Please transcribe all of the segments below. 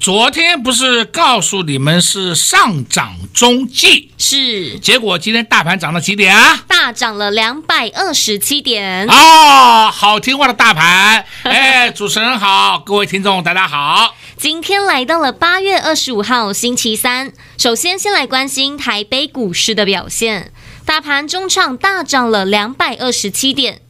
昨天不是告诉你们是上涨中继，是，结果今天大盘涨了几点啊？大涨了两百二十七点。哦，好听话的大盘。哎，主持人好，各位听众大家好。今天来到了八月二十五号星期三，首先先来关心台北股市的表现，大盘中场大涨了两百二十七点，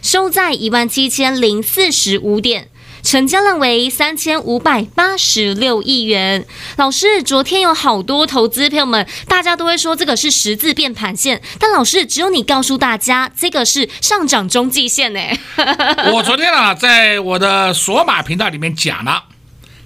收在一万七千零四十五点。成交量为三千五百八十六亿元。老师，昨天有好多投资朋友们，大家都会说这个是十字变盘线，但老师只有你告诉大家，这个是上涨中继线呢。我昨天啊，在我的索马频道里面讲了，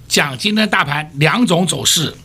讲今天大盘两种走势，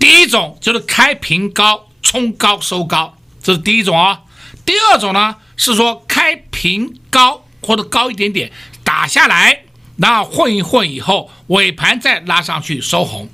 第一种就是开平高冲高收高，这是第一种啊、哦。第二种呢是说开平高或者高一点点打下来。那混一混以后，尾盘再拉上去收红，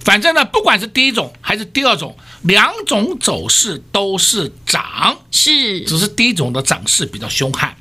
反正呢，不管是第一种还是第二种，两种走势都是涨，是，只是第一种的涨势比较凶悍。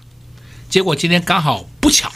结果今天刚好不巧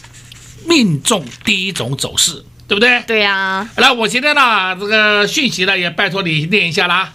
命中第一种走势，对不对？对呀、啊。那我今天呢，这个讯息呢，也拜托你念一下啦。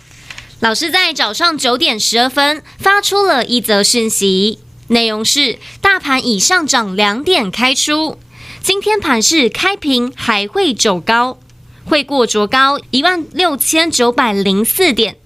老师在早上九点十二分发出了一则讯息，内容是：大盘已上涨两点开出。今天盘势开平还会走高，会过卓高一万六千九百零四点，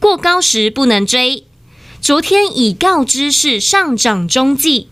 过高时不能追。昨天已告知是上涨中继，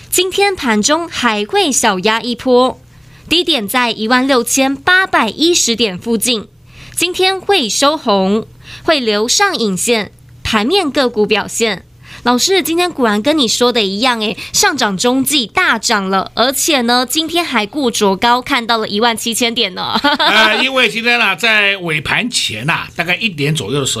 今天盘中还会小压一波，低点在一万六千八百一十点附近。今天会收红，会留上影线，盘面个股表现。老师，今天果然跟你说的一样，诶，上涨中继大涨了，而且呢，今天还过卓高，看到了一万七千点呢。呃，因为今天呢，在尾盘前呐、大概一点左右的时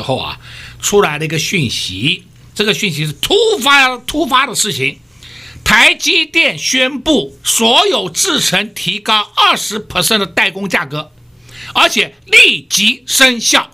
候啊，出来了一个讯息，这个讯息是突发突发的事情，台积电宣布所有制程提高二十 percent 的代工价格，而且立即生效，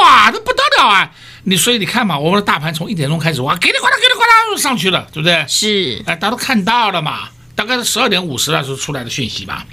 哇，这不得了啊！你所以你看嘛，我们的大盘从一点钟开始哇，给你呱啦给你呱啦又上去了，对不对？是，哎，大家都看到了嘛，大概是十二点五十的时候出来的讯息吧。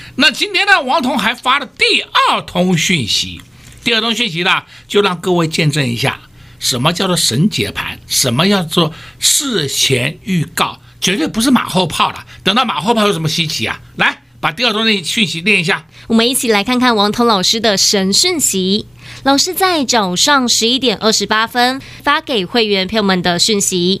那今天呢，王彤还发了第二通讯息，第二通讯息呢，就让各位见证一下，什么叫做神解盘，什么叫做事前预告，绝对不是马后炮了。等到马后炮有什么稀奇啊？来，把第二段的讯息念一下。我们一起来看看王彤老师的神讯息。老师在早上十一点二十八分发给会员朋友们的讯息，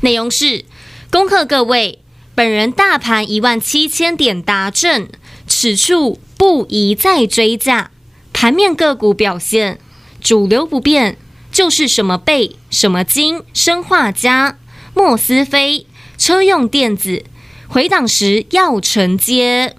内容是：恭贺各位，本人大盘一万七千点达阵，此处不宜再追价。盘面个股表现，主流不变，就是什么贝、什么金、生化家、莫斯菲、车用电子，回档时要承接。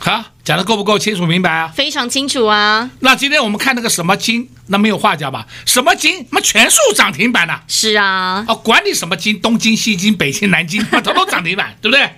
好。讲的够不够清楚明白啊？非常清楚啊！那今天我们看那个什么金，那没有话讲吧？什么金？那全数涨停板了。是啊，啊，管你什么金，东京、西京、北京、南京，它都涨停板，对不对？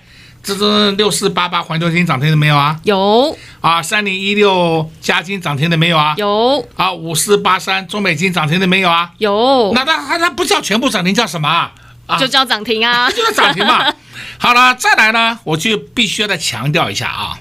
这是六四八八环球金涨停的没有啊？有。啊，三零一六嘉金涨停的没有啊？有。啊，五四八三中美金涨停的没有啊？有。那它它它不叫全部涨停，叫什么啊？就叫涨停啊！就叫涨停嘛。好了，再来呢，我就必须要再强调一下啊。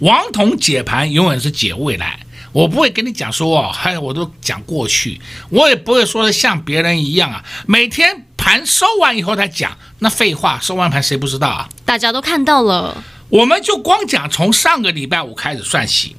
王彤解盘永远是解未来，我不会跟你讲说哦，还我都讲过去，我也不会说的像别人一样啊，每天盘收完以后再讲，那废话，收完盘谁不知道啊？大家都看到了，我们就光讲从上个礼拜五开始算起，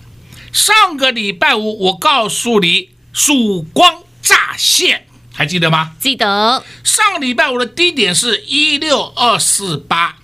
上个礼拜五我告诉你曙光乍现，还记得吗？记得。上个礼拜五的低点是一六二四八。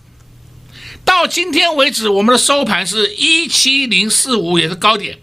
到今天为止，我们的收盘是一七零四五，也是高点，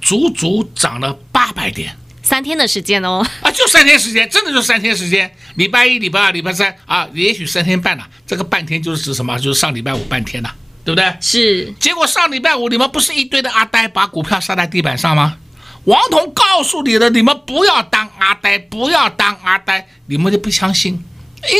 足足涨了八百点，三天的时间哦，啊，就三天时间，真的就三天时间，礼拜一、礼拜二、礼拜三啊，也许三天半了，这个半天就是指什么？就是上礼拜五半天了，对不对？是。结果上礼拜五你们不是一堆的阿呆把股票杀在地板上吗？王彤告诉你的，你们不要当阿呆，不要当阿呆，你们就不相信，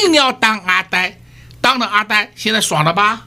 硬要当阿呆，当了阿呆，现在爽了吧？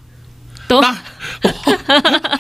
都那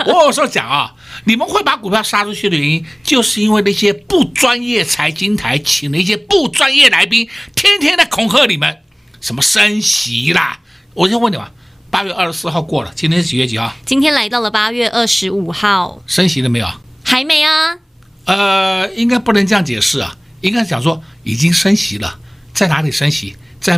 我，我有时候讲啊，你们会把股票杀出去的原因，就是因为那些不专业财经台请了一些不专业来宾，天天在恐吓你们，什么升息啦。我先问你吧，八月二十四号过了，今天是几月几号？今天来到了八月二十五号，升息了没有？还没啊。呃，应该不能这样解释啊，应该讲说已经升息了，在哪里升息？在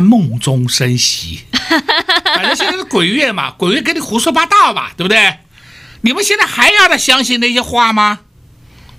梦中升息。反正现在是鬼月嘛，鬼月给你胡说八道嘛，对不对？你们现在还要再相信那些话吗？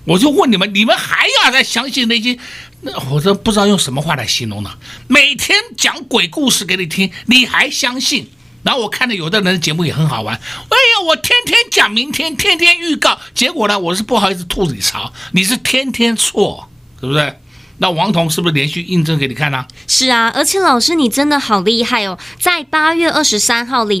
我就问你们，你们还要再相信那些？那我都不知道用什么话来形容呢。每天讲鬼故事给你听，你还相信？然后我看到有的人的节目也很好玩。哎呀，我天天讲明天，天天预告，结果呢，我是不好意思吐你槽，你是天天错，对不对？那王彤是不是连续印证给你看呢？是啊，而且老师你真的好厉害哦！在八月二十三号礼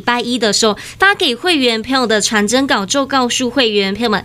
拜一的时候发给会员朋友的传真稿，就告诉会员朋友们，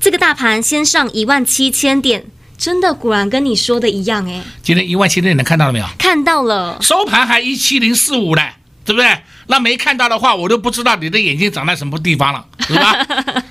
这个大盘先上一万七千点，真的果然跟你说的一样哎。今天一万七千点能看到了没有？看到了，收盘还一七零四五呢，对不对？那没看到的话，我都不知道你的眼睛长在什么地方了，对吧？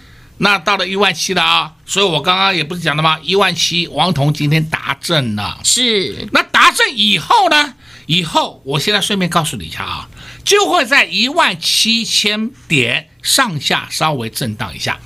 那到了一万七了啊，所以我刚刚也不是讲了吗？一万七，王彤今天达阵了。是。那达阵以后呢？以后我现在顺便告诉你一下啊，就会在一万七千点上下稍微震荡一下，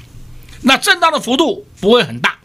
那震荡的幅度不会很大。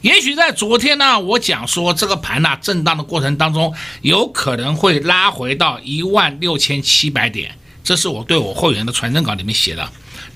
也许在昨天呢，我讲说这个盘呐，震荡的过程当中，有可能会拉回到一万六千七百点，这是我对我会员的传真稿里面写的。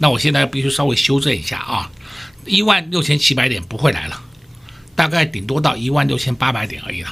那我现在必须稍微修正一下啊，一万六千七百点不会来了，大概顶多到一万六千八百点而已了，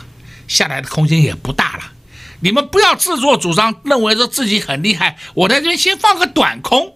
下来的空间也不大了。你们不要自作主张，认为说自己很厉害。我在这边先放个短空，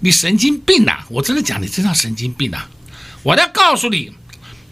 你神经病呐、啊！我真的讲你真像神经病呐、啊！我再告诉你，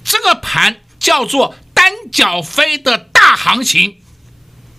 这个盘叫做单脚飞的大行情。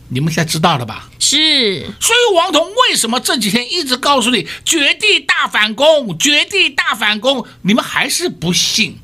你们现在知道了吧？是，所以王彤为什么这几天一直告诉你绝地大反攻，绝地大反攻，你们还是不信？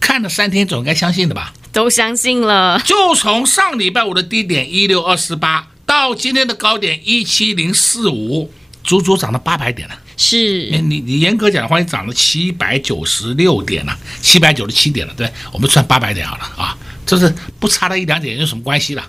看了三天总该相信的吧？都相信了。就从上礼拜五的低点一六二四八到今天的高点一七零四五，足足涨了八百点了。是，你你严格讲的话，你涨了七百九十六点了，七百九十七点了，对，我们算八百点好了啊，这是不差了一两点有什么关系了？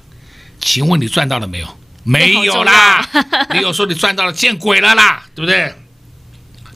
请问你赚到了没有？没有啦！你有说你赚到了，见鬼了啦，对不对？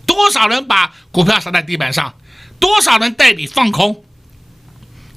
多少人把股票撒在地板上？多少人带你放空？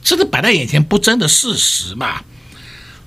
这是摆在眼前不争的事实嘛？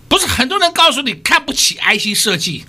不是很多人告诉你看不起 IC 设计，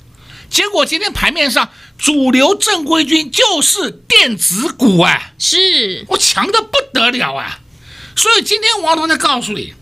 结果今天盘面上主流正规军就是电子股啊，是我强的不得了啊！所以今天王彤在告诉你，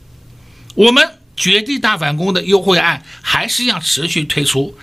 我们。绝地大反攻的优惠案还是要持续推出，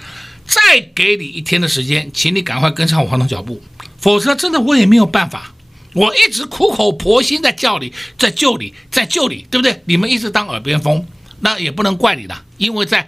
再给你一天的时间，请你赶快跟上我黄总脚步，否则真的我也没有办法。我一直苦口婆心在叫你，在救你，在救你，对不对？你们一直当耳边风，那也不能怪你的，因为在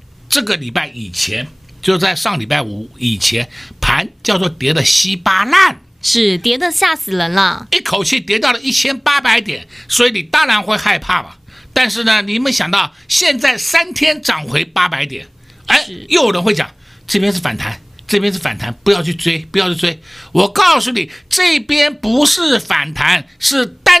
这个礼拜以前，就在上礼拜五以前，盘叫做跌的稀巴烂，是跌的吓死人了，一口气跌到了一千八百点，所以你当然会害怕嘛。但是呢，你们想到现在三天涨回八百点，哎，又有人会讲这边是反弹，这边是反弹，不要去追，不要去追。我告诉你，这边不是反弹，是单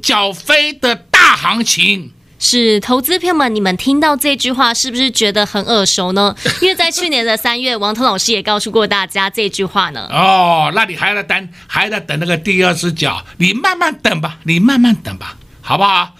脚飞的大行情。是投资朋友们，你们听到这句话是不是觉得很耳熟呢？因为在去年的三月，王彤老师也告诉过大家这句话呢。哦，那你还在等，还在等那个第二只脚？你慢慢等吧，你慢慢等吧，好不好？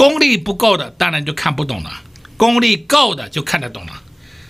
功力不够的，当然就看不懂了；功力够的，就看得懂了。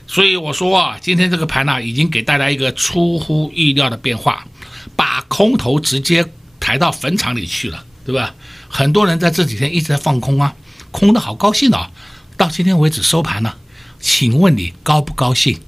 所以我说啊，今天这个盘呢、已经给大家一个出乎意料的变化，把空头直接抬到坟场里去了，对吧？很多人在这几天一直在放空啊，空的好高兴啊。到今天为止收盘呢，请问你高不高兴？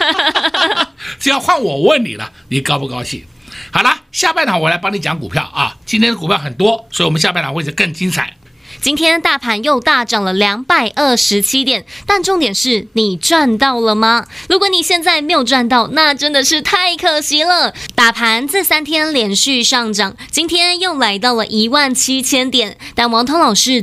只要换我问你了，你高不高兴？好了，下半场我来帮你讲股票啊。今天的股票很多，所以我们下半场会是更精彩。今天大盘又大涨了两百二十七点，但重点是你赚到了吗？如果你现在没有赚到，那真的是太可惜了。大盘这三天连续上涨，今天又来到了一万七千点，但王涛老师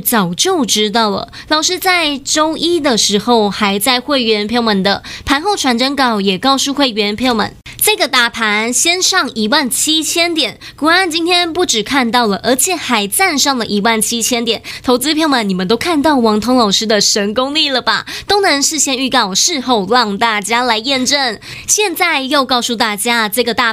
早就知道了。老师在周一的时候还在会员朋友们的盘后传真稿也告诉会员朋友们。这个大盘先上一万七千点，果然今天不止看到了，而且还站上了一万七千点。投资票们，你们都看到王彤老师的神功力了吧？都能事先预告，事后让大家来验证。现在又告诉大家，这个大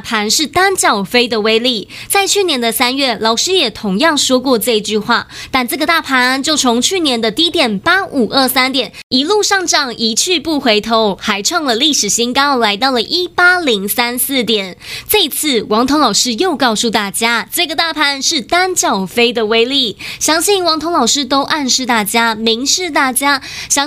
盘是单脚飞的威力。在去年的三月，老师也同样说过这句话。但这个大盘就从去年的低点八五二三点一路上涨，一去不回头，还创了历史新高，来到了一八零三。四点，这次王彤老师又告诉大家，这个大盘是单脚飞的威力。相信王彤老老师都暗示大家，明示大家，相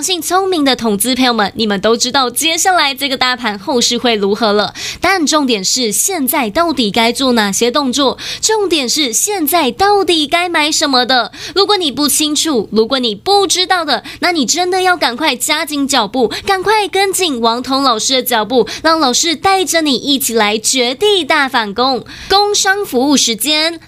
信聪明的投资朋友们，你们都知道接下来这个大盘后市会如何了。但重点是，现在到底该做哪些动作？重点是，现在到底该买什么的？如果你不清楚，如果你不知道的，那你真的要赶快加紧脚步，赶快跟紧王彤老师的脚步，让老师带着你。一起来绝地大反攻！工商服务时间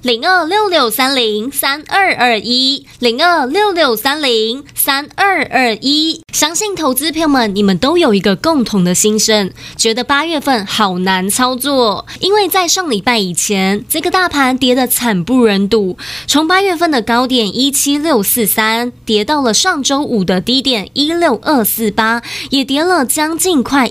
零二六六三零三二二一零二六六三零三二二一。相信投资朋友们，你们都有一个共同的心声，觉得八月份好难操作，因为在上礼拜以前，这个大盘跌得惨不忍睹，从八月份的高点一七六四三跌到了上周五的低点一六二四八，也跌了将近快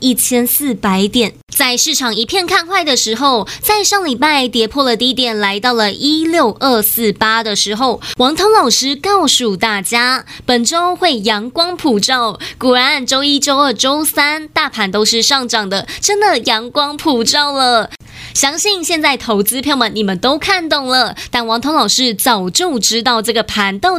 一千四百点。在市场一片看坏的时候，在上礼拜跌破了低点，来到了一六二四八的时候，王涛老师告诉大家，本周会阳光普照。果然，周一、周二、周三大盘都是上涨的，真的阳光普照了。相信现在投资票们，你们都看懂了。但王彤老师早就知道这个盘到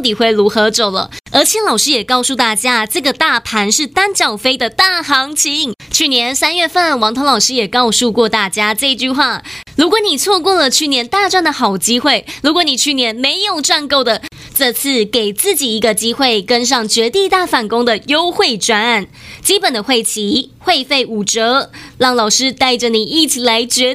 底会如何走了，而且老师也告诉大家，这个大盘是单脚飞的大行情。去年三月份，王彤老师也告诉过大家这句话：如果你错过了去年大赚的好机会，如果你去年没有赚够的，这次给自己一个机会，跟上绝地大反攻的优惠专案，基本的会期会费五折，让老师带着你一起来绝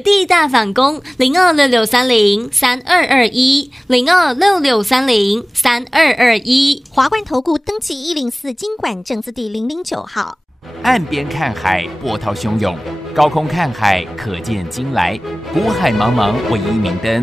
地大反攻。零二六六三零三二二一，零二六六三零三二二一，华冠投顾登记一零四经管证字第零零九号。岸边看海，波涛汹涌；高空看海，可见金来。股海茫茫，唯一明灯。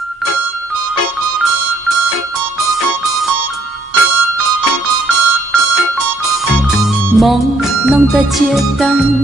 朦胧的街灯，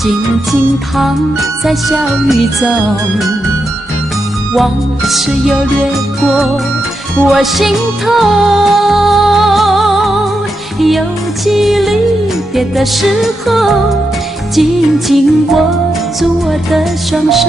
静静躺在小雨中，往事又掠过我心头，有几缕。别的时候，紧紧握住我的双手，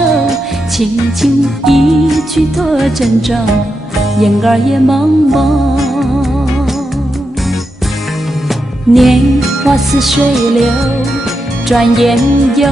轻轻一句多珍重，眼儿也朦胧。年花似水流，转眼又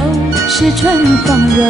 是春风柔，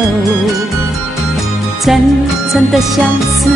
层层的相思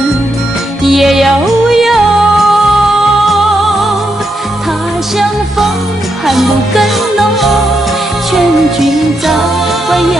也悠悠，他乡风寒露更。浓，劝君早晚要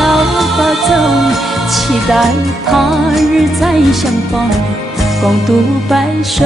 放纵，期待他日再相逢，共度白首。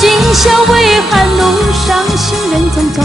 今宵微寒路上行人匆匆，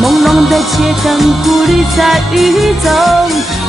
朦胧的街灯孤立在雨中，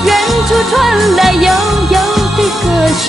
远处传来悠悠的歌声，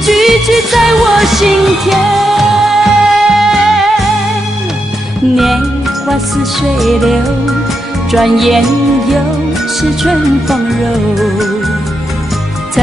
句句在我心田。年。华似水流，转眼又是春风柔。层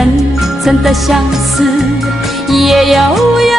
层的相思也悠悠，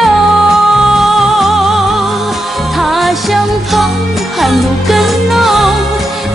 寒露更浓，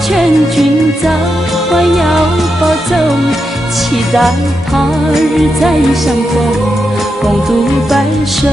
劝君早晚要保走，期待他日再相逢，共度白首。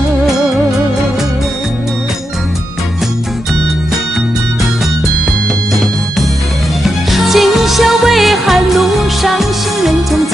今宵微寒路上，行人匆匆，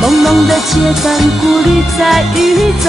朦胧的街灯，孤旅在雨中，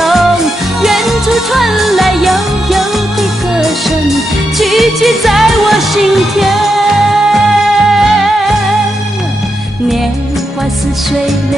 远处传来悠悠的歌声。句句在我心田。年华似水流，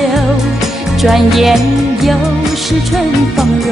转眼又是春风柔。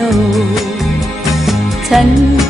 层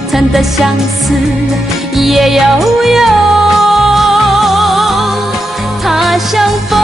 层的相思夜悠悠，他乡风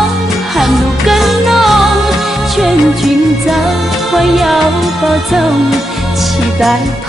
寒露更浓，劝君早晚要保重，期待他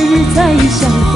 日再相逢。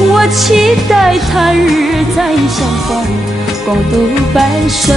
我期待他日再相逢。共度白首。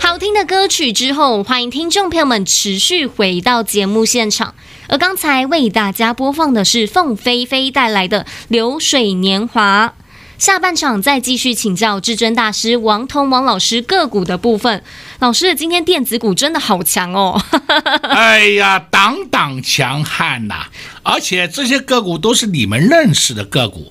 好听的歌曲之后，欢迎听众朋友们持续回到节目现场。而刚才为大家播放的是凤飞飞带来的《流水年华》。下半场再继续请教至尊大师王彤王老师个股的部分。老师，今天电子股真的好强哦！哎呀，挡挡强悍呐、啊！而且这些个股都是你们认识的个股。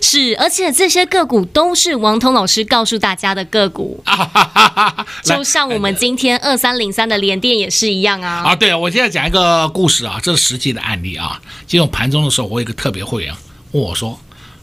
是，而且这些个股都是王彤老师告诉大家的个股。啊、哈哈哈，就像我们今天二三零三的联电也是一样啊！啊，对，我现在讲一个故事啊，这是实际的案例啊。今天盘中的时候，我有一个特别会员问我说。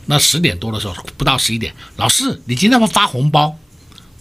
那十点多的时候，不到十一点，老师，你今天要发红包？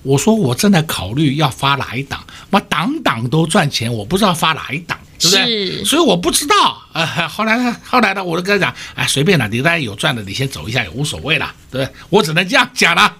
我说我正在考虑要发哪一档，我档档都赚钱，我不知道发哪一档，对不对？所以我不知道。呃，后来呢，后来呢，我就跟他讲，哎，随便了，你大家有赚的，你先走一下也无所谓了，对不对？我只能这样讲了。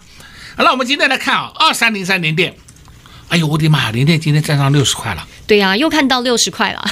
好了，我们今天来看啊，二三零三联电，哎呦，我的妈呀，联电今天站上六十块了。对呀、啊，又看到六十块了。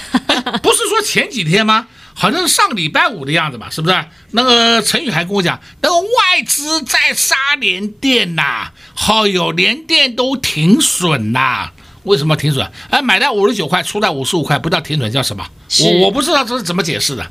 不是说前几天吗？好像是上礼拜五的样子吧，是不是？那个陈宇还跟我讲，那个外资在杀联电呐、啊，好有联电都停损呐、啊。为什么停损？哎，买在五十九块，出在五十五块，不叫停损叫什么？我我不知道这是怎么解释的。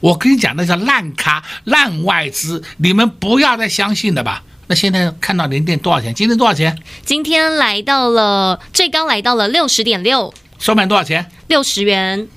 我跟你讲，那叫烂咖、烂外资，你们不要再相信了吧。那现在看到零点多少钱？今天多少钱？今天来到了最高来到了六十点六，收盘多少钱？六十元。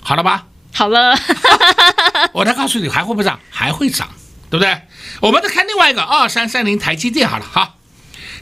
好了吧？好了，我再告诉你，还会不会涨？还会涨，对不对？我们再看另外一个二三三零台积电，好了哈。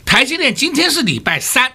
台积电今天是礼拜三，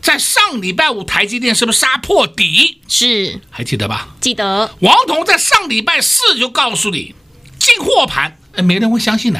在上礼拜五台积电是不是杀破底？是，还记得吧？记得。王彤在上礼拜四就告诉你进货盘，哎，没人会相信的。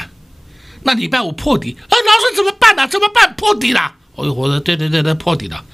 那礼拜五破底，哎，老师怎么办呢？怎么办？破底了。哦呦，我说对对对对，破底了。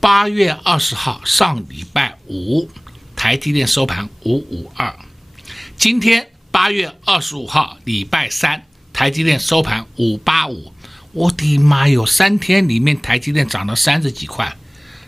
八月二十号，上礼拜五。台积电收盘五五二，今天八月二十五号礼拜三，台积电收盘五八五。我的妈哟，三天里面台积电涨了三十几块，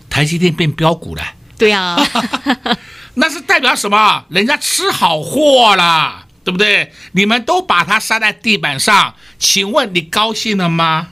台积电变标股了。对呀、啊，那是代表什么？人家吃好货了，对不对？你们都把它杀在地板上，请问你高兴了吗？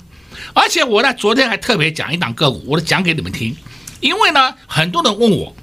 而且我呢，昨天还特别讲一档个股，我都讲给你们听，因为呢，很多人问我。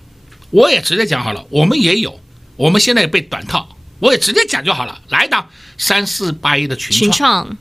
我也直接讲好了，我们也有，我们现在也被短套，我也直接讲就好了。来一档三四八一的群创，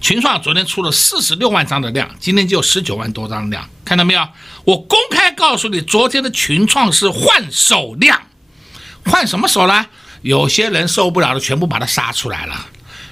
群创昨天出了四十六万张的量，今天就十九万多张的量，看到没有？我公开告诉你，昨天的群创是换手量，换什么手呢？有些人受不了的，全部把它杀出来了；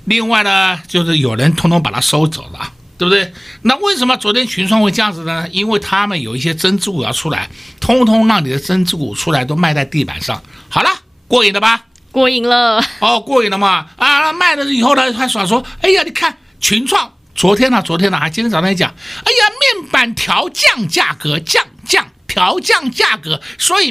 另外呢，就是有人通通把它收走了。对不对？那为什么昨天群创会这样子呢？因为他们有一些增资股要出来，通通让你的增资股出来都卖在地板上。好了，过瘾了吧？过瘾了。哦，过瘾了嘛？啊，卖了以后呢，还耍说，哎呀，你看群创昨天呢，昨天呢，还今天早上还讲，哎呀，面板调降价格，降降调降价格，所以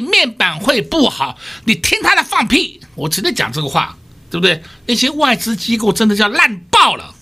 面板会不好。你听他的放屁，我直接讲这个话，对不对？那些外资机构真的叫烂爆了。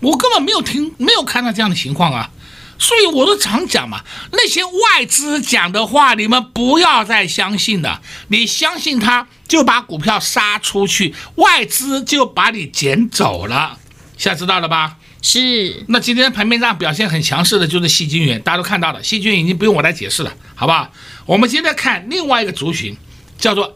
我根本没有听，没有看到这样的情况啊，所以我都常讲嘛，那些外资讲的话，你们不要再相信了。你相信他，就把股票杀出去，外资就把你捡走了。现在知道了吧？是。那今天盘面上表现很强势的就是细菌源，大家都看到了，矽晶圆已经不用我来解释了，好不好？我们接着看另外一个族群，叫做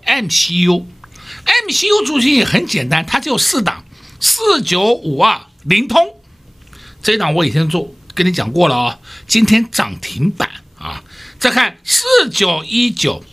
MCU。MCU 族群也很简单，它就四档，四九五二灵通。这一档我以前做跟你讲过了哦，今天涨停板啊！再看四九一九，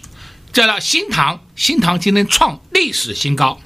这了新塘，新塘今天创历史新高，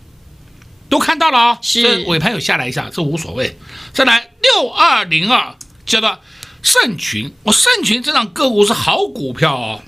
都看到了哦。是这尾盘有下来一下，这无所谓。再来六二零二，叫做盛群，我盛群这档个股是好股票哦。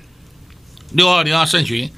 六二零二盛群，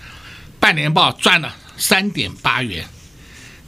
半年报赚了三点八元。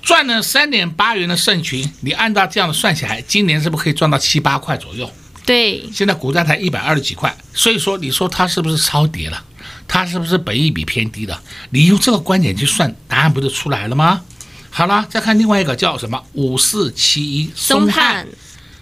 赚了三点八元的盛群，你按照这样的算起来，今年是不是可以赚到七八块左右？对，现在股价才一百二十几块，所以说你说它是不是超跌了？它是不是本益比偏低了？你用这个观点去算，答案不就出来了吗？好了，再看另外一个叫什么五四七一松汉，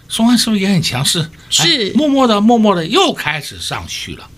松汉是不是也很强势？是，默默的默默的又开始上去了，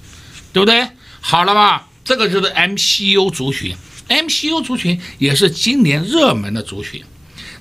对不对？好了吧，这个就是 MCU 族群。MCU 族群也是今年热门的族群，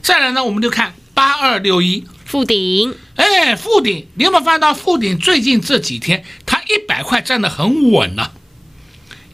再来呢，我们就看八二六一富鼎，哎，富鼎，你有没有发现到富鼎最近这几天它一百块站得很稳了，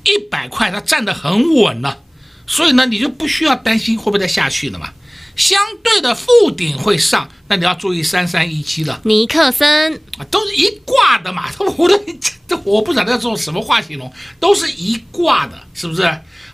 一百块它站得很稳了，所以呢，你就不需要担心会不会再下去了嘛。相对的，富鼎会上，那你要注意三三一七了。尼克森啊，都是一挂的嘛，他我都这我不知道要做什么话形容，都是一挂的，是不是？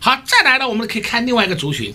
好，再来呢，我们可以看另外一个族群，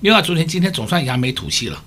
另外族群今天总算扬眉吐气了，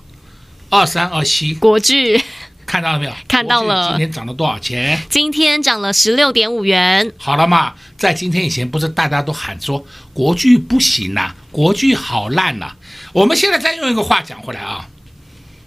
二三二七国巨，看到了没有？看到了，今天涨了多少钱？今天涨了十六点五元。好了嘛，在今天以前不是大家都喊说国巨不行呐、啊，国巨好烂呐、啊。我们现在再用一个话讲回来啊，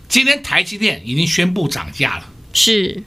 今天台积电已经宣布涨价了。是，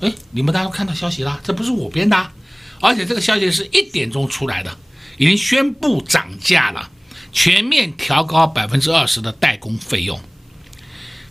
哎，你们大家都看到消息了，这不是我编的、啊，而且这个消息是一点钟出来的。已经宣布涨价了，全面调高百分之二十的代工费用。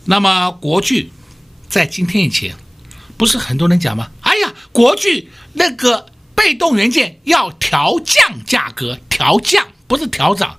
那么国巨在今天以前，不是很多人讲吗？哎呀，国巨那个被动元件要调降价格，调降不是调涨，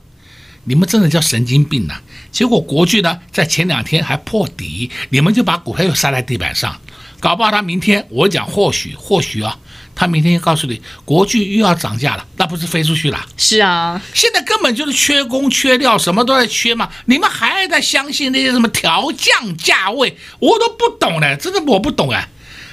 你们真的叫神经病呐、啊！结果国巨呢，在前两天还破底，你们就把股票又杀在地板上，搞不好他明天我讲或许或许啊。他明天又告诉你，国巨又要涨价了，那不是飞出去了？是啊，现在根本就是缺工缺料，什么都在缺嘛。你们还在相信那些什么调降价位？我都不懂嘞，真的我不懂哎。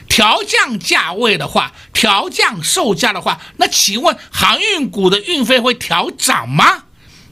调降价位的话，调降售价的话，那请问航运股的运费会调涨吗？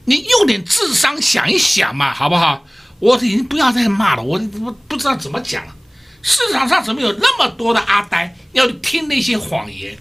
你用点智商想一想嘛，好不好？我已经不要再骂了，我不不知道怎么讲了。市场上怎么有那么多的阿呆要听那些谎言？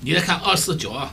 你再看二四九二，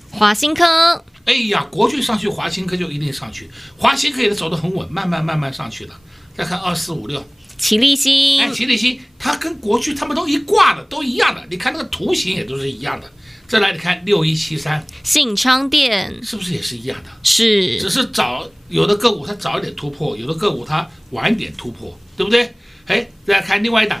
华新科。哎呀，国巨上去，华新科就一定上去。华新科也是走得很稳，慢慢慢慢上去的。再看二四五六，奇力新。哎，奇力新，它跟国巨他们都一挂的，都一样的。你看那个图形也都是一样的。再来，你看六一七三，信昌电是不是也是一样的？是，只是早有的个股它早一点突破，有的个股它晚一点突破，对不对？哎，再来看另外一档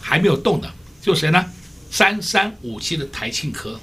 还没有动的，就谁呢？三三五七的台庆科。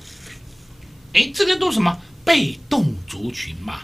哎，这些都是什么被动族群嘛？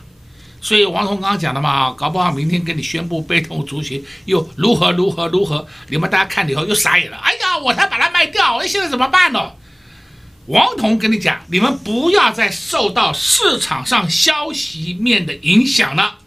所以王彤刚刚讲的嘛，搞不好明天给你宣布被动族群又如何如何如何，你们大家看了以后又傻眼了。哎呀，我才把它卖掉，那，现在怎么办呢？王彤跟你讲，你们不要再受到市场上消息面的影响了，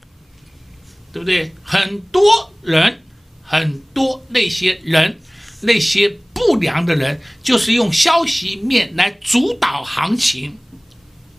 对不对？很多人。很多那些人，那些不良的人，就是用消息面来主导行情。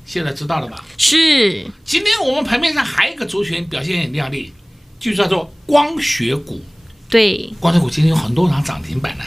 现在知道了吧？是。今天我们盘面上还有一个族群表现很亮丽，就叫做光学股。对，光学股今天有很多档涨停板呢，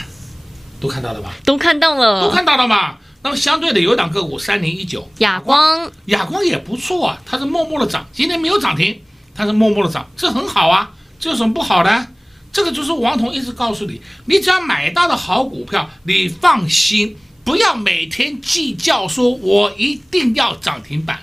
都看到了吧？都看到了，都看到了嘛。那么相对的有一档个股三零一九，亚光，亚光也不错啊，它是默默的涨，今天没有涨停，它是默默的涨，这很好啊，这有什么不好的？这个就是王彤一直告诉你，你只要买到的好股票，你放心，不要每天计较说我一定要涨停板。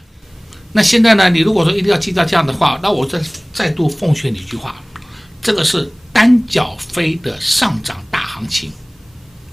那现在呢，你如果说一定要计较这样的话，那我再再度奉劝你一句话，这个是单脚飞的上涨大行情，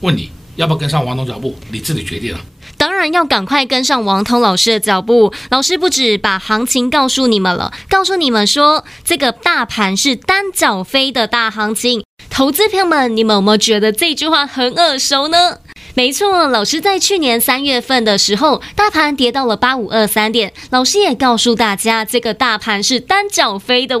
问你要不要跟上王彤脚步，你自己决定了。当然要赶快跟上王彤老师的脚步。老师不止把行情告诉你们了，告诉你们说这个大盘是单脚飞的大行情。投资朋友们，你们有没有觉得这句话很耳熟呢？没错，老师在去年三月份的时候，大盘跌到了八五二三点，老师也告诉大家，这个大盘是单脚飞的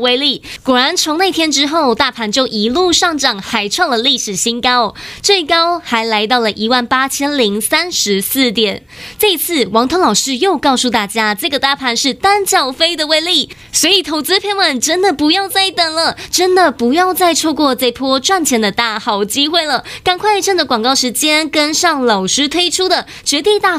威力。果然，从那天之后，大盘就一路上涨，还创了历史新高，最高还来到了一万八千零三十四点。这一次，王彤老师又告诉大家，这个大盘是单脚飞的威力，所以投资朋友们真的不要再等了，真的不要再错过这波赚钱的大好机会了，赶快趁着广告时间跟上。上老师推出的绝地大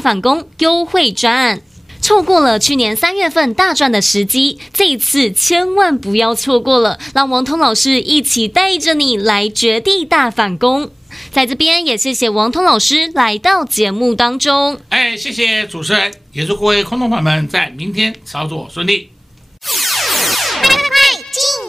反攻优惠专案，错过了去年三月份大赚的时机，这一次千万不要错过了。让王通老师一起带着你来绝地大反攻。在这边也谢谢王通老师来到节目当中。哎，谢谢主持人，也祝各位空头朋友们在明天操作顺利。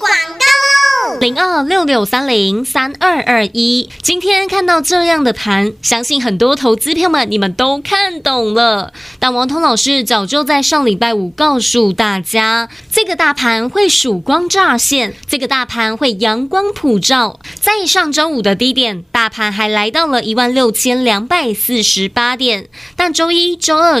广告零二六六三零三二二一，今天看到这样的盘，相信很多投资票们你们都看懂了。但王彤老师早就在上礼拜五告诉大家，这个大盘会曙光乍现，这个大盘会阳光普照。在上周五的低点，大盘还来到了一万六千两百四十八点，但周一、周二、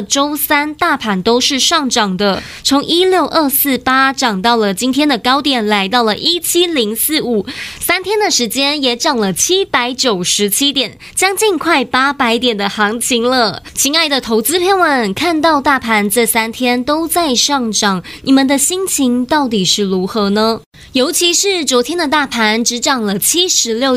周三大盘都是上涨的，从一六二四八涨到了今天的高点，来到了一七零四。五三天的时间也涨了七百九十七点，将近快八百点的行情了。亲爱的投资朋友们，看到大盘这三天都在上涨，你们的心情到底是如何呢？尤其是昨天的大盘只涨了七十六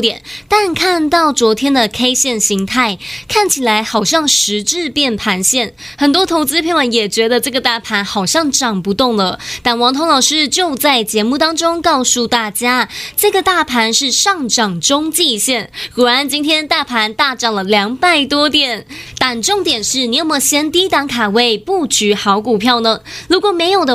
点，但看到昨天的 K 线形态，看起来好像实质变盘线，很多投资朋友们也觉得这个大盘好像涨不动了。但王彤老师就在节目当中告诉大家。这个大盘是上涨中继线，果然今天大盘大涨了两百多点。但重点是你有没有先低档卡位布局好股票呢？如果没有的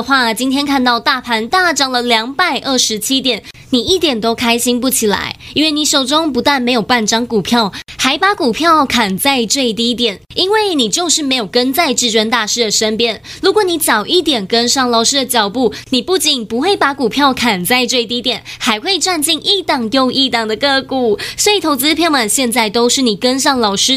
话，今天看到大盘大涨了两百二十七点，你一点都开心不起来，因为你手中不但没有半张股票，还把股票砍在最低点，因为你就是没有跟在至尊大师的身边。如果你早一点跟上老师的脚步，你不仅不会把股票砍在最低点，还会赚进一档又一档的个股。所以，投资朋友们，现在都是你跟上老师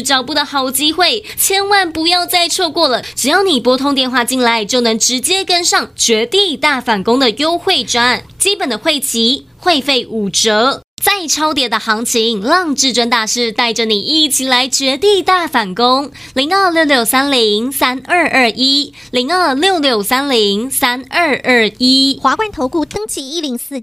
脚步的好机会，千万不要再错过了。只要你拨通电话进来，就能直接跟上绝地大反攻的优惠专案，基本的会期会费五折。再超跌的行情，让至尊大师带着你一起来绝地大反攻。零二六六三零三二二一，零二六六三零三二二一。华冠投顾登记一零四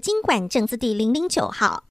金管证字第零零九号。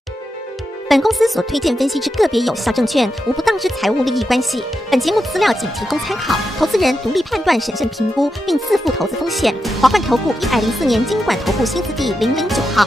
本公司所推荐分析之个别有效证券，无不当之财务利益关系。本节目资料仅提供参考，投资人独立判断、审慎评估，并自负投资风险。华冠投顾一百零四年金管投顾新字第零零九号。